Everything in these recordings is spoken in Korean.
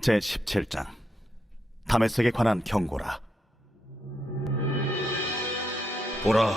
제 17장 다메섹에 관한 경고라 보라,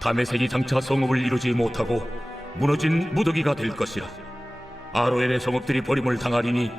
다메섹이 장차 성읍을 이루지 못하고 무너진 무더기가 될 것이라. 아로엘의 성읍들이 버림을 당하리니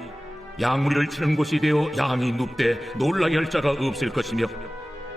양무리를 치는 곳이 되어 양이 눕되 놀라게 할 자가 없을 것이며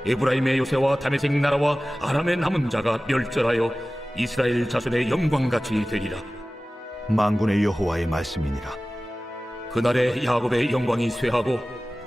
에브라임의 요새와 다메섹 나라와 아람의 남은 자가 멸절하여 이스라엘 자손의 영광같이 되리라. 만군의 여호와의 말씀이니라. 그날에 야곱의 영광이 쇠하고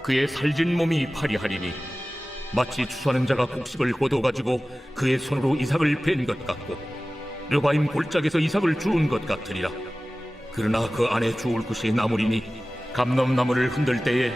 그의 살진 몸이 파리하리니 마치 추수하는 자가 곡식을 걷어 가지고 그의 손으로 이삭을 벤것 같고 르바임 골짜기에서 이삭을 주운 것 같으리라 그러나 그 안에 주울 것이 나무리니 감넘나무를 흔들 때에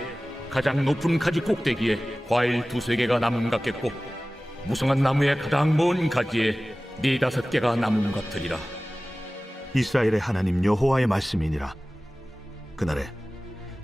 가장 높은 가지 꼭대기에 과일 두세 개가 남은 같겠고 무성한 나무의 가장 먼 가지에 네 다섯 개가 남은 것 같으리라 이스라엘의 하나님 여호와의 말씀이니라. 그날에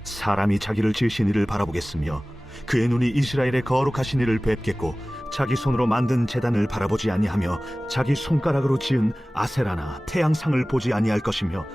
사람이 자기를 지으신 이를 바라보겠으며 그의 눈이 이스라엘의 거룩하신 이를 뵙겠고 자기 손으로 만든 재단을 바라보지 아니하며 자기 손가락으로 지은 아세라나 태양상을 보지 아니할 것이며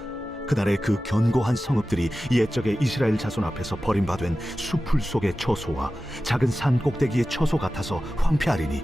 그날에 그 견고한 성읍들이 옛적의 이스라엘 자손 앞에서 버림받은 수풀 속의 처소와 작은 산 꼭대기의 처소 같아서 황폐하리니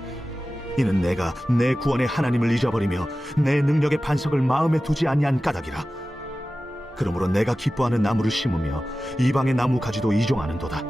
이는 내가 내 구원의 하나님을 잊어버리며 내 능력의 반석을 마음에 두지 아니한 까닭이라. 그러므로 내가 기뻐하는 나무를 심으며 이방의 나무 가지도 이종하는도다.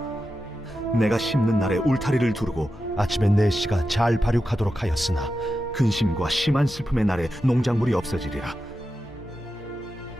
내가 심는 날에 울타리를 두르고 아침에 내 씨가 잘 발육하도록 하였으나 근심과 심한 슬픔의 날에 농작물이 없어지리라.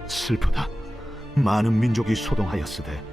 슬프다. 많은 민족이 소동하였으되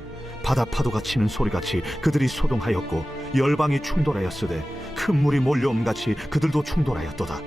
바다 파도가 치는 소리같이 그들이 소동하였고 열방이 충돌하였으되 큰 물이 몰려옴 같이 그들도 충돌하였도다.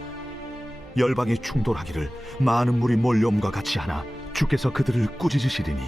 열방이 충돌하기를 많은 물이 몰려옴과 같이 하나 주께서 그들을 꾸짖으시리니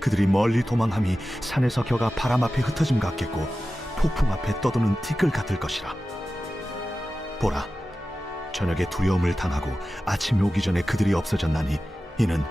그들이 멀리 도망함이 산에서 겨가 바람 앞에 흩어짐 같겠고 폭풍 앞에 떠도는 티끌 같을 것이라. 보라, 저녁에 두려움을 당하고 아침이 오기 전에 그들이 없어졌나니 이는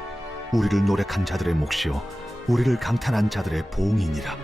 우리를 노력한 자들의 몫이요 우리를 강탄한 자들의 보응이니라.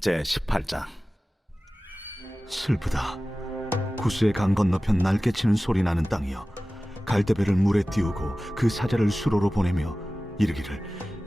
제 18장 슬프다. 구스의 강 건너편 날개치는 소리 나는 땅이여. 갈대배를 물에 띄우고 그 사자를 수로로 보내며 이르기를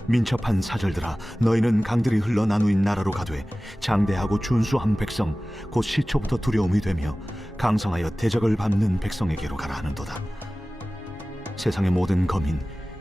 민첩한 사절들아 너희는 강들이 흘러 나누인 나라로 가되 장대하고 준수한 백성 곧 시초부터 두려움이 되며 강성하여 대적을 밟는 백성에게로 가라 하는도다. 세상의 모든 거민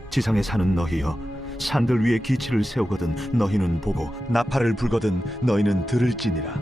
지상에 사는 너희여 산들 위에 기치를 세우거든 너희는 보고 나팔을 불거든 너희는 들을지니라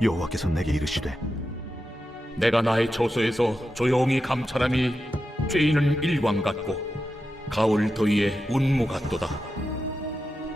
여호와께서 내게 이르시되 내가 나의 처소에서 조용히 감찰함이 죄인은 일광 같고 가을 더위에 운무 같도다.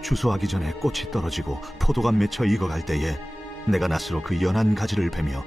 추수하기 전에 꽃이 떨어지고 포도가 맺혀 익어갈 때에 내가 낫으로 그 연한 가지를 베며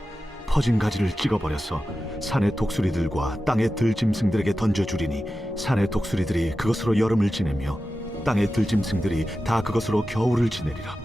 퍼진 가지를 찍어버려서 산의 독수리들과 땅의 들짐승들에게 던져주리니 산의 독수리들이 그것으로 여름을 지내며 땅의 들짐승들이 다 그것으로 겨울을 지내리라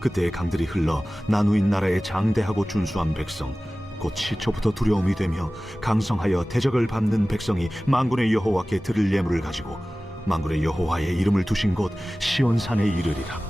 그때의 강들이 흘러 나누인 나라의 장대하고 준수한 백성 곧 시초부터 두려움이 되며 강성하여 대적을 밟는 백성이 만군의 여호와께 드릴 예물을 가지고 만군의 여호와의 이름을 두신 곳 시온산에 이르리라.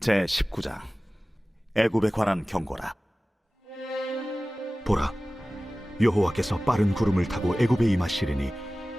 제 19장. 애굽에 관한 경고라. 보라 여호와께서 빠른 구름을 타고 애굽에 임하시리니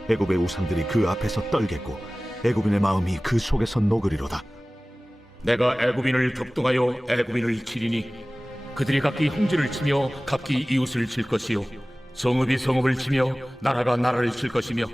애굽의 우상들이 그 앞에서 떨겠고 애굽인의 마음이 그 속에서 녹으리로다 내가 애굽인을 격동하여 애굽인을 치리니 그들이 각기 형제를 치며 각기 이웃을 칠 것이요. 성읍이 성읍을 치며 나라가 나라를 칠 것이며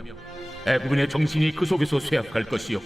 애굽인의 정신이 그 속에서 쇠약할 것이요.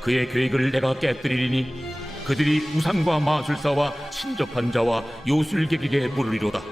그의 계획을 내가 깨뜨리리니 그들이 우상과 마술사와 신접한 자와 요술객에게 물으리로다.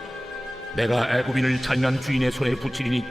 내가 애굽인을 잔인한 주인의 손에 붙이리니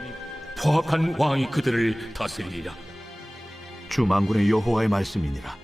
포악한 왕이 그들을 다스리리라. 주 만군의 여호와의 말씀이니라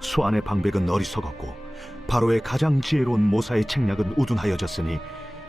소안의 방백은 어리석었고 바로의 가장 지혜로운 모사의 책략은 우둔하여졌으니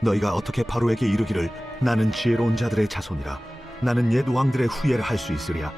너희가 어떻게 바로에게 이르기를 나는 지혜로운 자들의 자손이라 나는 옛 왕들의 후예를 할 수 있으랴.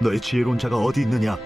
너의 지혜로운 자가 어디 있느냐?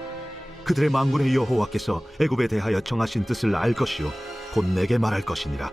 그들의 망군의 여호와께서 애굽에 대하여 정하신 뜻을 알 것이요 곧 내게 말할 것이니라.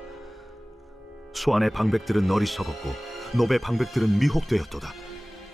소안의 방백들은 어리석었고 노베 방백들은 미혹되었도다.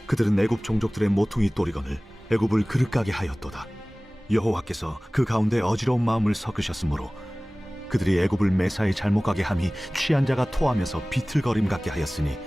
그들은 애굽 종족들의 모퉁이 또리건을 애굽을 그릇가게 하였도다 여호와께서 그 가운데 어지러운 마음을 섞으셨으므로 그들이 애굽을 매사에 잘못 가게 함이 취한 자가 토하면서 비틀거림 같게 하였으니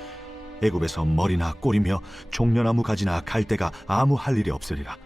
애굽에서 머리나 꼬리며 종려나무 가지나 갈대가 아무 할 일이 없으리라.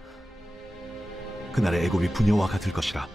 그날의 애굽이 부녀와 같을 것이라.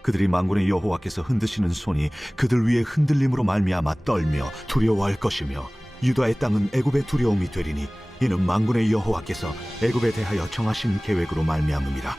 그들이 망군의 여호와께서 흔드시는 손이 그들 위에 흔들림으로 말미암아 떨며 두려워할 것이며 유다의 땅은 애굽의 두려움이 되리니 이는 망군의 여호와께서 애굽에 대하여 정하신 계획으로 말미암음이라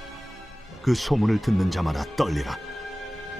그 소문을 듣는 자마다 떨리라.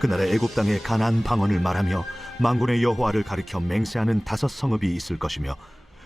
그날의 애굽 땅에 가나안 방언을 말하며 망군의 여호와를 가리켜 맹세하는 다섯 성읍이 있을 것이며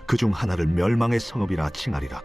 그 중 하나를 멸망의 성읍이라 칭하리라.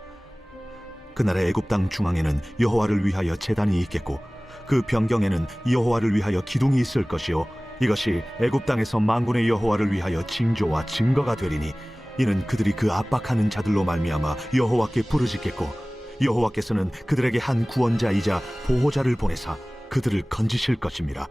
그날의 애굽 땅 중앙에는 여호와를 위하여 제단이 있겠고 그 변경에는 여호와를 위하여 기둥이 있을 것이요 이것이 애굽 땅에서 만군의 여호와를 위하여 징조와 증거가 되리니 이는 그들이 그 압박하는 자들로 말미암아 여호와께 부르짖겠고 여호와께서는 그들에게 한 구원자이자 보호자를 보내사 그들을 건지실 것입니다.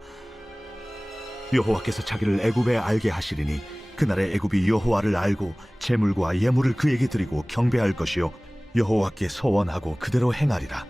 여호와께서 자기를 애굽에 알게 하시리니 그날의 애굽이 여호와를 알고 재물과 예물을 그에게 드리고 경배할 것이요 여호와께 서원하고 그대로 행하리라.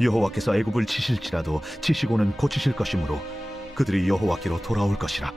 여호와께서 애굽을 치실지라도 치시고는 고치실 것이므로 그들이 여호와께로 돌아올 것이라.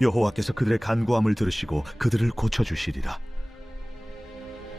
여호와께서 그들의 간구함을 들으시고 그들을 고쳐 주시리라.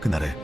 그날에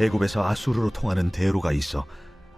애굽에서 아수르로 통하는 대로가 있어.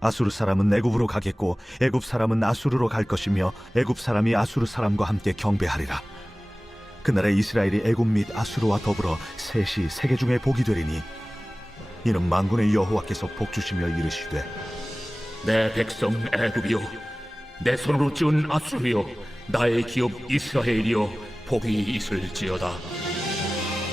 아수르 사람은 애굽으로 가겠고 애굽 사람은 아수르로 갈 것이며 애굽 사람이 아수르 사람과 함께 경배하리라. 그날에 이스라엘이 애굽 및 아수르와 더불어 셋이 세계 중에 복이 되리니 이는 만군의 여호와께서 복 주시며 이르시되 내 백성 애굽이여 내 손으로 지은 아수르여 나의 기업 이스라엘이여 복이 있을지어다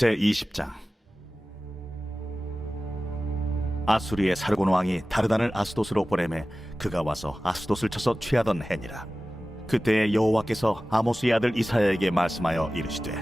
제 20장. 아수리의 사르곤 왕이 다르단을 아스돗으로 보내매 그가 와서 아스돗을 쳐서 취하던 해니라. 그때에 여호와께서 아모스의 아들 이사야에게 말씀하여 이르시되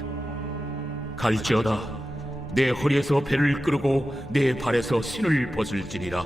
갈지어다 내 허리에서 배를 끌고 내 발에서 신을 벗을지니라.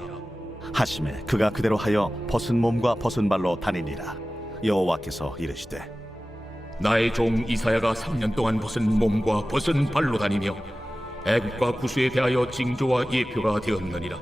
하심에 그가 그대로 하여 벗은 몸과 벗은 발로 다니니라. 여호와께서 이르시되 나의 종 이사야가 3년 동안 벗은 몸과 벗은 발로 다니며 애굽과 구수에 대하여 징조와 예표가 되었느니라.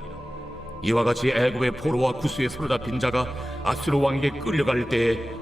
이와 같이 애굽의 포로와 구수에 사로잡힌 자가 아수르 왕에게 끌려갈 때에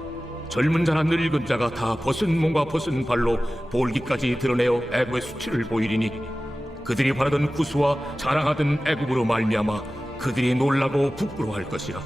젊은 자나 늙은 자가 다 벗은 몸과 벗은 발로 볼기까지 드러내어 애굽의 수치를 보이리니 그들이 바라던 구수와 자랑하던 애굽으로 말미암아 그들이 놀라고 부끄러워할 것이라.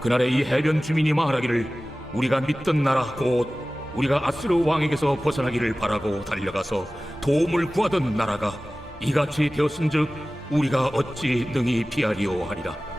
그날에 이 해변 주민이 말하기를 우리가 믿던 나라 곧 우리가 아스르 왕에게서 벗어나기를 바라고 달려가서 도움을 구하던 나라가 이같이 되었은즉 우리가 어찌 능히 피하리오 하리라